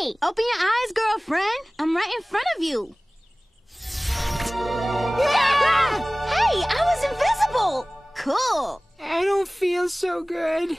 me. Open your eyes, girlfriend. I'm right in front of you. Yeah! Hey, I was invisible. Cool. I don't feel so good.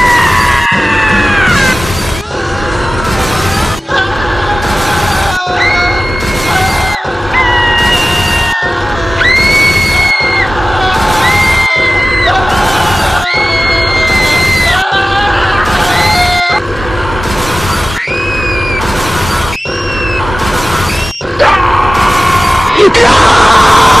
哥